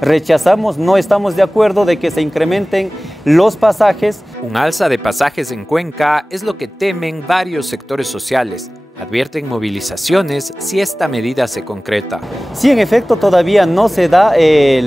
rechazamos, no estamos de acuerdo de que se incrementen los pasajes. Un alza de pasajes en Cuenca es lo que temen varios sectores sociales. Advierten movilizaciones si esta medida se concreta. Si en efecto todavía no se da,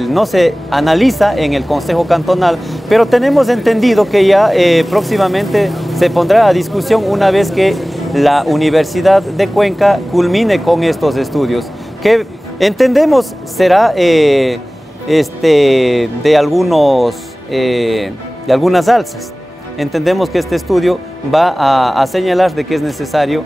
no se analiza en el Consejo Cantonal, pero tenemos entendido que ya eh, próximamente se pondrá a discusión una vez que la Universidad de Cuenca culmine con estos estudios, que entendemos será eh, este, de, algunos, eh, de algunas alzas. Entendemos que este estudio va a, señalar de que es necesario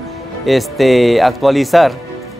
este, actualizar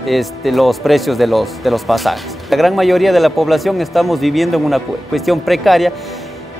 este, los precios de los, de los pasajes. La gran mayoría de la población estamos viviendo en una cuestión precaria,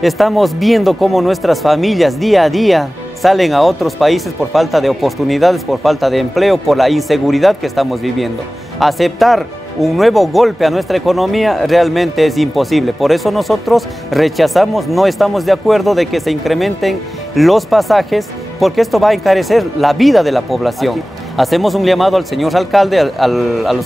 estamos viendo cómo nuestras familias día a día salen a otros países por falta de oportunidades, por falta de empleo, por la inseguridad que estamos viviendo. Aceptar un nuevo golpe a nuestra economía realmente es imposible. Por eso nosotros rechazamos, no estamos de acuerdo de que se incrementen los pasajes porque esto va a encarecer la vida de la población. Hacemos un llamado al señor alcalde, a los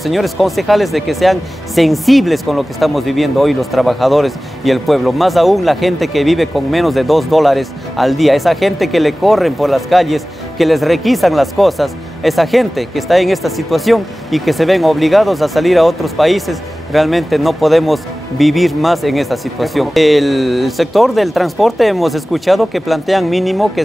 señores concejales de que sean sensibles con lo que estamos viviendo hoy los trabajadores y el pueblo. Más aún la gente que vive con menos de dos dólares al día, esa gente que le corren por las calles, que les requisan las cosas, esa gente que está en esta situación y que se ven obligados a salir a otros países, realmente no podemos vivir más en esta situación. El sector del transporte hemos escuchado que plantean mínimo que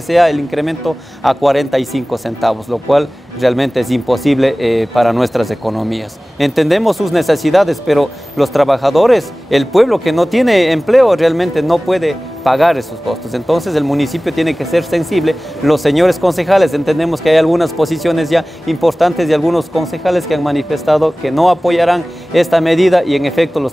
sea el incremento a 45 centavos, lo cual realmente es imposible eh, para nuestras economías. Entendemos sus necesidades, pero los trabajadores, el pueblo que no tiene empleo realmente no puede pagar esos costos. Entonces el municipio tiene que ser sensible. Los señores concejales, entendemos que hay algunas posiciones ya importantes de algunos concejales que han manifestado que no apoyarán esta medida y en efecto los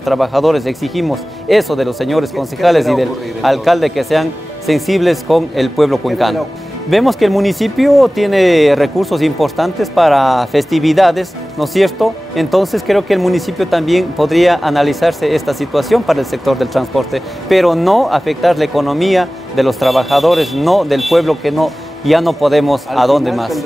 trabajadores exigimos eso de los señores concejales y del alcalde que sean sensibles con el pueblo cuencano. Vemos que el municipio tiene recursos importantes para festividades, ¿no es cierto? Entonces creo que el municipio también podría analizarse esta situación para el sector del transporte, pero no afectar la economía de los trabajadores, no del pueblo que no, ya no podemos a dónde más.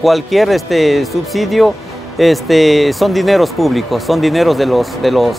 Cualquier este, subsidio este, son dineros públicos, son dineros de los, de los,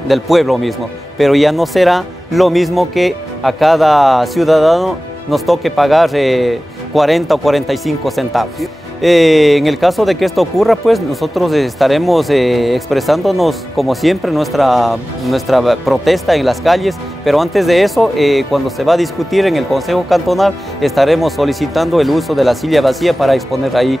del pueblo mismo, pero ya no será lo mismo que a cada ciudadano nos toque pagar... Eh, 40 o 45 centavos. Eh, en el caso de que esto ocurra, pues nosotros estaremos eh, expresándonos como siempre nuestra, nuestra protesta en las calles, pero antes de eso, eh, cuando se va a discutir en el Consejo Cantonal, estaremos solicitando el uso de la silla vacía para exponer ahí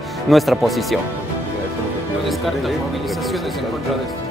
nuestra posición. ¿No descartan movilizaciones en contra de esto?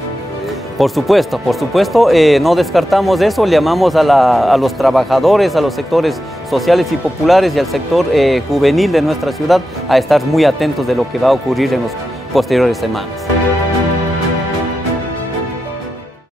Por supuesto, por supuesto, eh, no descartamos eso, llamamos a, los trabajadores, a los sectores sociales y populares y al sector eh, juvenil de nuestra ciudad a estar muy atentos de lo que va a ocurrir en las posteriores semanas.